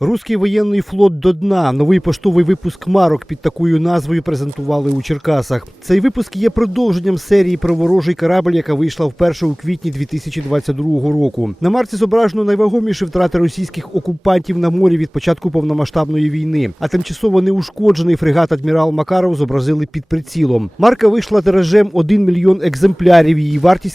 Руський воєнний флот до дна. Новий поштовий випуск марок під такою назвою презентували у Черкасах. Цей випуск є продовженням серії про ворожий корабль, яка вийшла вперше у квітні 2022 року. На марці зображено найвагоміші втрати російських окупантів на морі від початку повномасштабної війни. А тимчасово неушкоджений фрегат адмірал Макаров зобразили під прицілом. Марка вийшла тиражем 1 мільйон екземплярів. Її вартість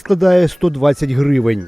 складає 120 гривень.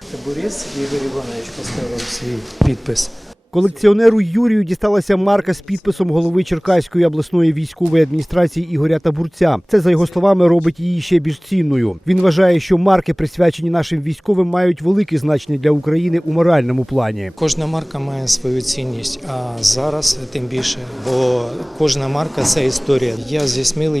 Борис Ігор Іванович поставив свій підпис. Колекціонеру Юрію дісталася марка з підписом голови Черкаської обласної військової адміністрації Ігоря Табурця. Це за його словами робить її ще більш цінною. Він вважає, що марки, присвячені нашим військовим, мають велике значення для України у моральному плані. Кожна марка має свою цінність, а зараз тим більше, бо кожна марка це історія. Я зі Сміли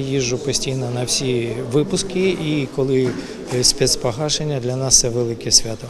їжджу постійно на всі випуски, і коли е, спецпогашення для нас це велике свято.